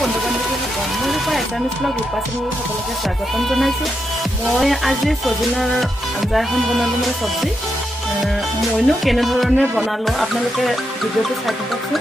বন্ধু বান্ধৱীসকল মোৰ ৰূপা এছামিছ ব্লগ ৰূপা চেনেলত সকলোকে স্বাগতম জনাইছোঁ। মই আজি ছজিনাৰ আঞ্জা এখন বনালোঁ মানে চব্জি। মইনো কেনেধৰণে বনালোঁ আপোনালোকে ভিডিঅ'টো চাই থাককচোন।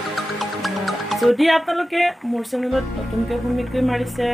যদি আপোনালোকে মোৰ চেনেলত নতুনকৈ ভূমিকৈ মাৰিছে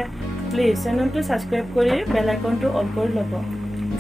প্লিজ চেনেলটো ছাবস্ক্ৰাইব কৰি বেল আইকনটো অন কৰি ল'ব।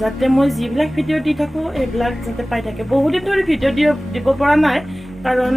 যাতে মই যিবিলাক ভিডিঅ' দি থাকোঁ সেইবিলাক যাতে পাই থাকে। বহুদিন ধৰি ভিডিঅ' দিব পৰা নাই কাৰণ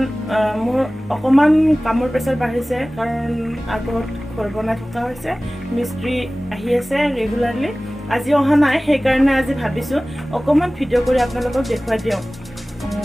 মোৰ অকণমান কামৰ প্ৰেচাৰ বাঢ়িছে কাৰণ আগত ঘৰ বনাই থকা হৈছে মিস্ত্ৰী আহি আছে ৰেগুলাৰলি আজি অহা নাই সেইকাৰণে আজি ভাবিছোঁ অকণমান ভিডিঅ' কৰি আপোনালোকক দেখুৱাই দিওঁ।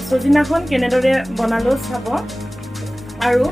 ছজিনাখন কেনেদৰে বনালেও চাব। আৰু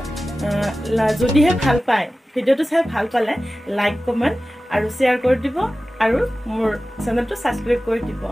যদিহে ভাল পায় ভিডিঅ'টো চাই ভাল পালে লাইক কমেণ্ট আৰু শ্বেয়াৰ কৰি দিব আৰু মোৰ চেনেলটো ছাবস্ক্ৰাইব কৰি দিব।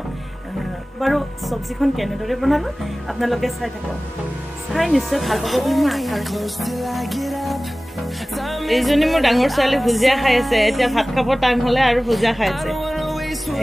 বাৰু চব্জিখন কেনেদৰে বনালোঁ আপোনালোকে চাই থাকক। চাই নিশ্চয় ভাল পাব বুলি মই আশা এইজনী মোৰ ডাঙৰ ছোৱালী ভুজিয়া খাই আছে এতিয়া ভাত খাব টাইম হ'লে আৰু ভুজিয়া খাই আছে।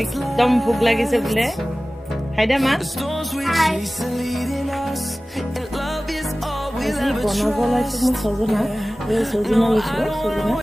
একদম ভোক লাগিছে বোলে। খাই দে মা বনাব ওলাইছোঁ মই ছজনা এই ছজনা লৈছোঁ ছজনা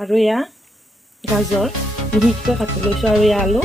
আৰু এয়া গাজৰ মিহিকৈ কাটি লৈছোঁ আৰু এয়া আলু।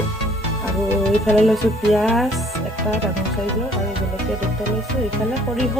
আৰু ইফালে লৈছোঁ পিঁয়াজ এটা ডাঙৰ চাইজৰ আৰু জলকীয়া দুটা লৈছোঁ। ইফালে সৰিয়হ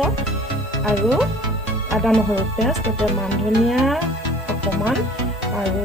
আৰু আদা নহৰু পিঁয়াজ তাতে মান ধনিয়া অকণমান আৰু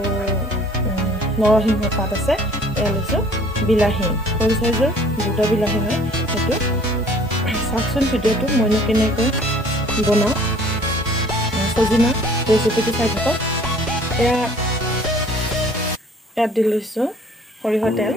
নৰসিংহ পাত আছে এয়া লৈছোঁ। বিলাহী সৰু চাইজৰ দুটা বিলাহী হয়। সেইটো চাওকচোন ভিডিঅ'টো মইনো কেনেকৈ বনাওঁ। ছজিনা ৰেচিপিটো চাই থাকক। এয়া ইয়াত দি লৈছোঁ সৰিয়হ তেল।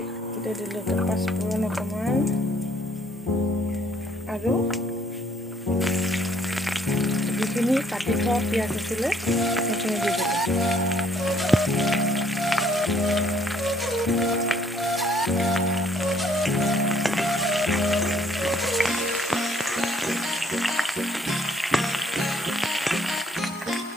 এতিয়া দিলোঁ পাঁচফোৰণ অকণমান আৰু যিখিনি কাটি থোৱা পিঁয়াজ আছিলে সেইখিনি দি দিলোঁ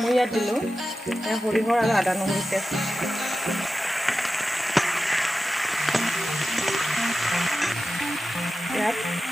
মই ইয়াত দিলোঁ সৰিয়হৰ আৰু আদা নহৰু পেষ্ট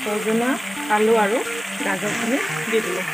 ছজনা আলু আৰু গাজৰখিনি দি দিলোঁ।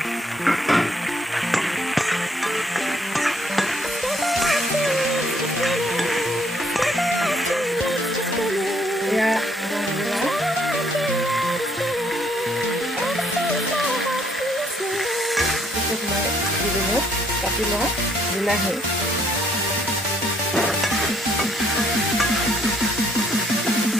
কাটি লোৱা বিলাহী।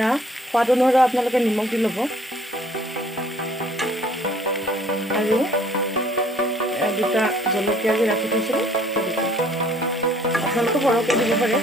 এয়া সোৱাদ অনুসৰি আপোনালোকে নিমখ দি ল'ব। আৰু দুটা জলকীয়া যে ৰাখি থৈছিলোঁ আপোনালোকে সৰহকৈ দিব পাৰে।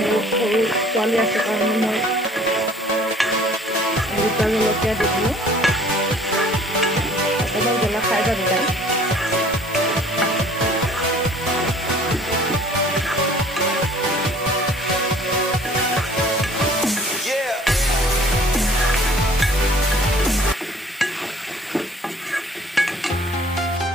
মোৰ সৰু ছোৱালী আছে কাৰণে মই দুটা জলকীয়া দি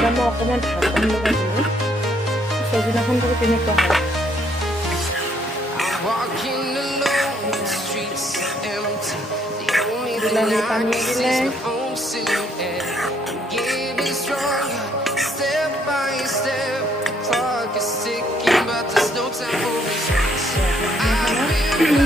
এতিয়া মই অকণমান ঢাকন লগাই দিলোঁ ছজিনাখন বাৰু কেনেকুৱা হয় বিলাহী পানী দিলে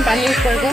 পানী কৰিব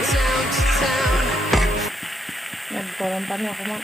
ইয়াত গৰম পানী অকণমান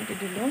দি দিলোঁ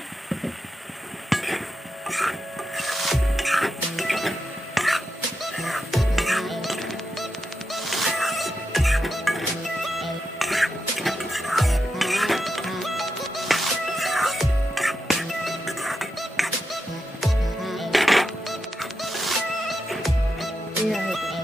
Yeah.